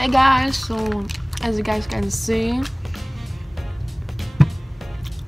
Hey guys, so as you guys can see,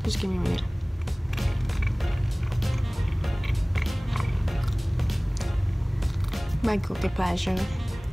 just give me a minute. My guilty pleasure.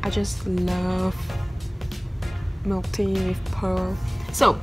I just love milk tea with pearl. So,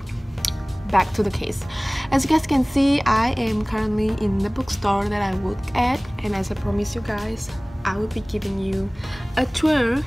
back to the case. As you guys can see, I am currently in the bookstore that I work at, and as I promised you guys, I will be giving you a tour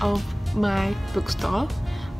of my bookstore,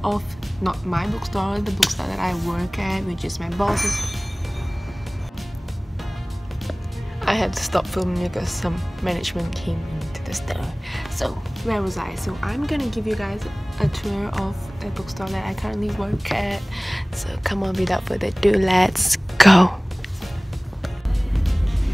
of not my bookstore, the bookstore that I work at, which is my boss's. I had to stop filming because some management came into the store. So, where was I? So, I'm gonna give you guys a tour of the bookstore that I currently work at. So, come on, without further ado, let's go.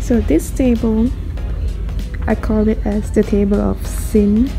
So, this table, I call it as the table of sin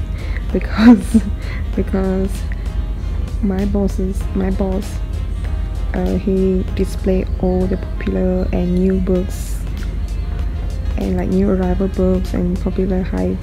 because because my bosses my boss uh, he display all the popular and new books and like new arrival books and popular high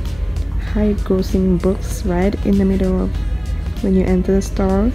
high grossing books right in the middle of when you enter the store.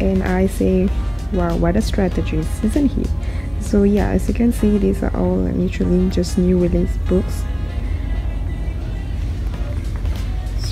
And I say wow what a strategist isn't he? So yeah as you can see these are all literally just new release books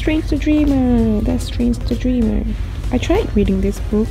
Strange the Dreamer. That's Strange the Dreamer. I tried reading this book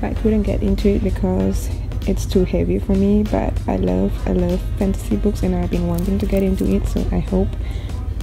but I couldn't get into it because it's too heavy for me but I love I love fantasy books and I've been wanting to get into it so I hope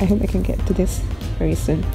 I hope I can get to this very soon.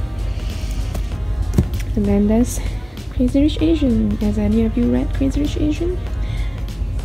And then there's Crazy Rich Asian. Has any of you read Crazy Rich Asian?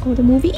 Or the movie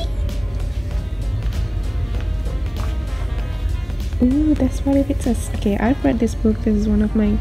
Ooh, that's what it says. Okay, I've read this book. This is one of my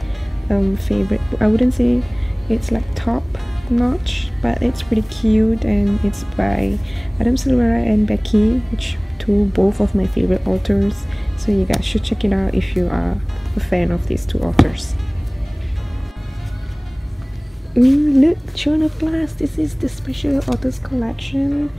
um, favorite. I wouldn't say it's like top notch but it's pretty cute and it's by Adam Silvera and Becky which two both of my favorite authors so you guys should check it out if you are a fan of these two authors Ooh, look, Throne of Glass. This is the special authors collection.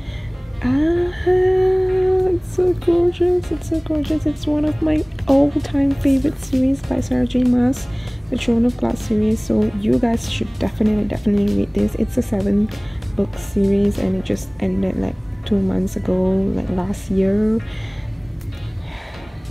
Ah, it's so gorgeous. It's so gorgeous. It's one of my all-time favorite series by Sarah J. Maas the Throne of Glass series. So you guys should definitely definitely read this. It's a seven book series and it just ended like two months ago like last year.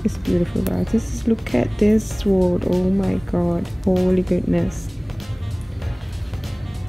It's beautiful guys. Just look at this sword oh my god. Holy goodness.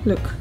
Look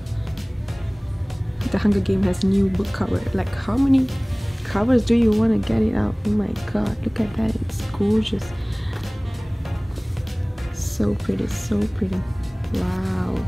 Hunger Game has new book cover. Like how many covers do you want to get it out? Oh my god look at that it's gorgeous. So pretty so pretty. Wow.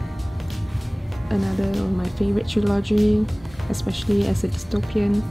Another of my favorite trilogy especially as a dystopian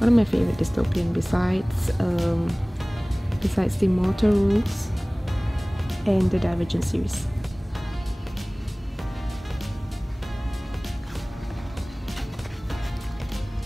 one of my favorite dystopian besides um, besides the Immortal Rules and the Divergent series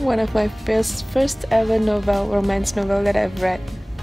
one of my first first ever novel romance novel that I've read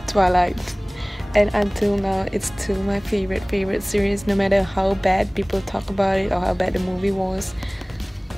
Twilight. And until now it's still my favorite favorite series no matter how bad people talk about it or how bad the movie was.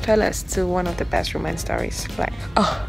Twilight still one of the best romance stories like oh.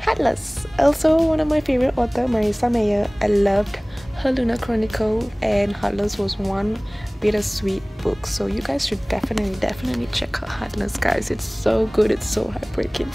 Heartless, also one of my favorite author Marissa Meyer. I loved her Lunar Chronicle and Heartless was one bittersweet book. So you guys should definitely, definitely check out Heartless, guys. It's so good. It's so heartbreaking.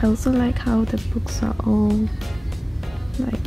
I also like how the books are all like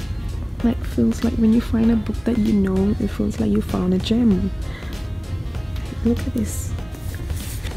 like feels like when you find a book that you know it feels like you found a gem look at this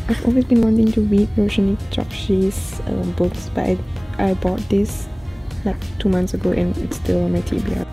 I've always been wanting to read Roshani Chokshi's um, books, but I, I bought this like two months ago and it's still on my TBR.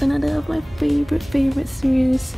Another of my favorite favorite series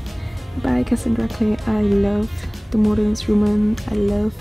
by Cassandra Clare. I love The Mortal Instrument. I love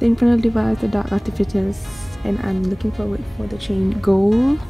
The Infernal Device, The Dark Artificers, and I'm looking forward for the Chain Gold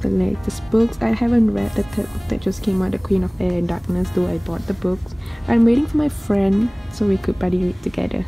the latest books. I haven't read the third book that just came out, The Queen of Air and Darkness, though I bought the books. I'm waiting for my friend so we could buddy read together.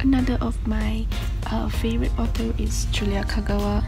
Another of my uh, favorite author is Julia Kagawa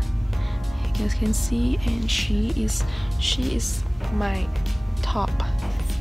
you guys can see and she is she is my top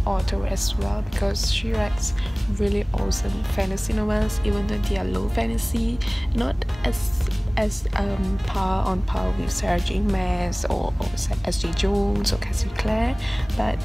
author as well because she writes really awesome fantasy novels even though they are low fantasy not as as um par on par with Sarah J Maas or, or S.J. Jones or Cassie Clare but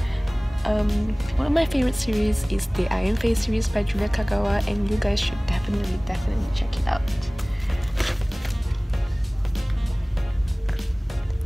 um, one of my favorite series is the Iron Fey series by Julia Kagawa and you guys should definitely definitely check it out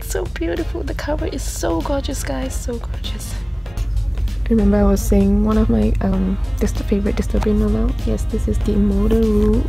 so beautiful. The cover is so gorgeous guys. So gorgeous. Remember I was saying one of my um just favorite dystopian novel. Yes this is the Immortal Rule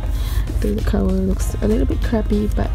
the cover looks a little bit crappy but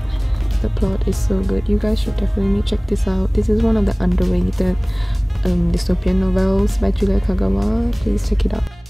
the plot is so good. You guys should definitely check this out. This is one of the underrated um, dystopian novels by Julia Kagawa. Please check it out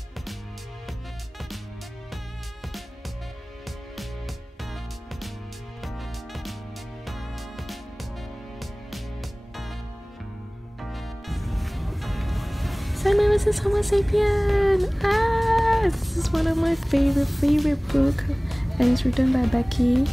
Homo sapien! Ah! This is one of my favorite, favorite book and it's written by Becky.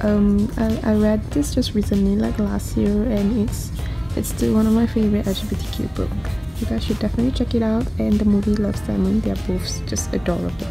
Um, I, I read this just recently, like last year, and it's it's still one of my favorite LGBTQ book. You guys should definitely check it out. And the movie Love Simon, they're both just adorable.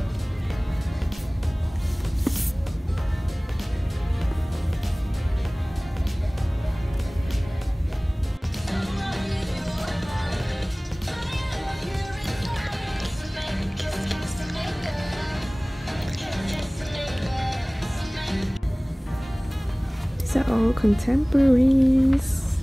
All contemporaries.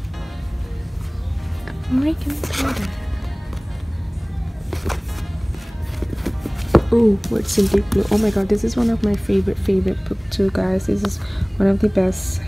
American. Oh, what's in deep blue? Oh my god, this is one of my favorite favorite book too, guys. This is one of the best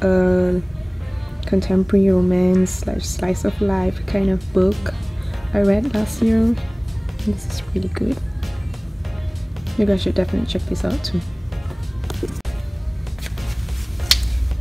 uh, contemporary romance, like slice of life kind of book I read last year. This is really good. You guys should definitely check this out too.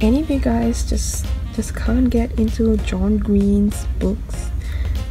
Any of you guys just just can't get into John Green's books.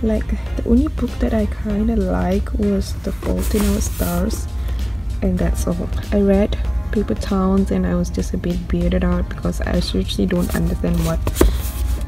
Like the only book that I kind of like was The Fault in Our Stars and that's all. I read Paper Towns and I was just a bit weirded out because I seriously don't understand what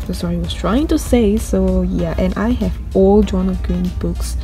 the story was trying to say so yeah and I have all John Green books.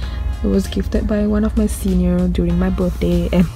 It was gifted by one of my senior during my birthday and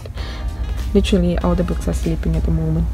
literally all the books are sleeping at the moment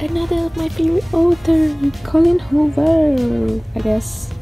another of my favorite author, Colleen Hoover. I guess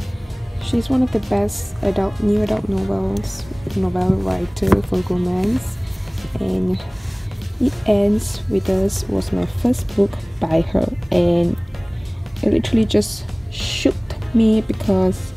she's one of the best adult new adult novels novel writer for romance. And it ends with us was my first book by her. And it literally just shook me because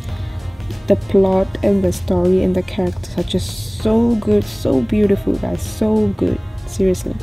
the plot and the story and the characters are just so good so beautiful guys. So good. Seriously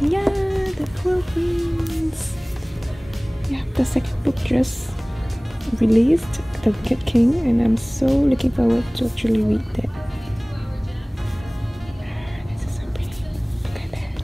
yeah the Cruel Prince yeah the second book just released the Wicked King and I'm so looking forward to actually read that. This is so pretty. Look at that.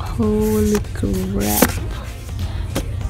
Holy crap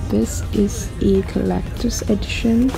this is a collector's edition.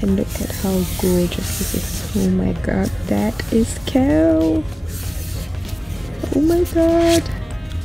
And look at how gorgeous this is. Oh my god that is Kell. Oh my god.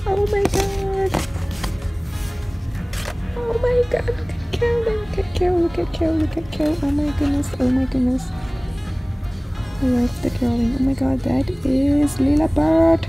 Oh my god. Oh my god look at Kell look at Kell look at Kell look at Kell. Oh my goodness oh my goodness. I love the Kelvin oh my god that is Lila Bard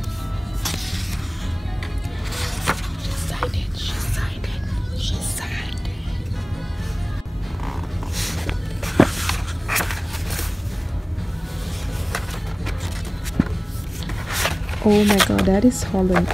oh my god that is holland.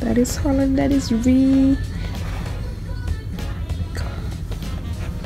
That is holland that is Rhy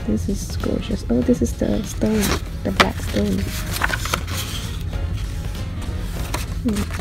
this is gorgeous. Oh this is the stone the black stone.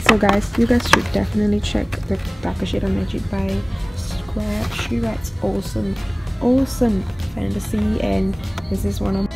So guys you guys should definitely check the darker shade of magic by Schwab. She writes awesome awesome fantasy and this is one of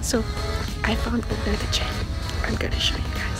so i found another gem. I'm gonna show you guys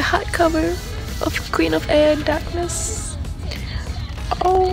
the hardcover of Queen of Air and Darkness. Oh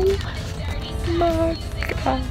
my god. Oh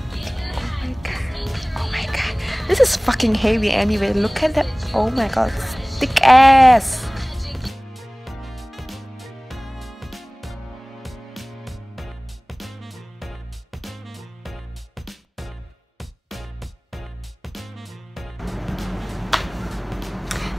my god. Oh my god. This is fucking heavy anyway. Look at that. Oh my god. Thick ass.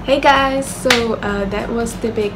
Hey guys so uh, that was the big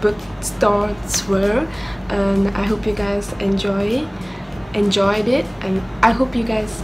bookstore tour and I hope you guys enjoy enjoyed it and I hope you guys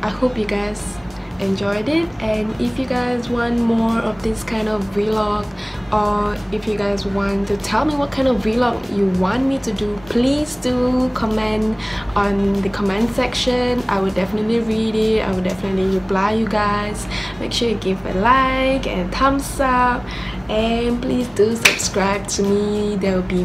I hope you guys enjoyed it. And if you guys want more of this kind of vlog or if you guys want to tell me what kind of vlog you want me to do please do comment on the comment section. I will definitely read it. I will definitely reply you guys. Make sure you give a like and thumbs up. And please do subscribe to me. There will be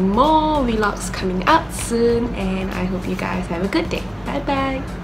more vlogs coming out soon. And i hope you guys have a good day. Bye bye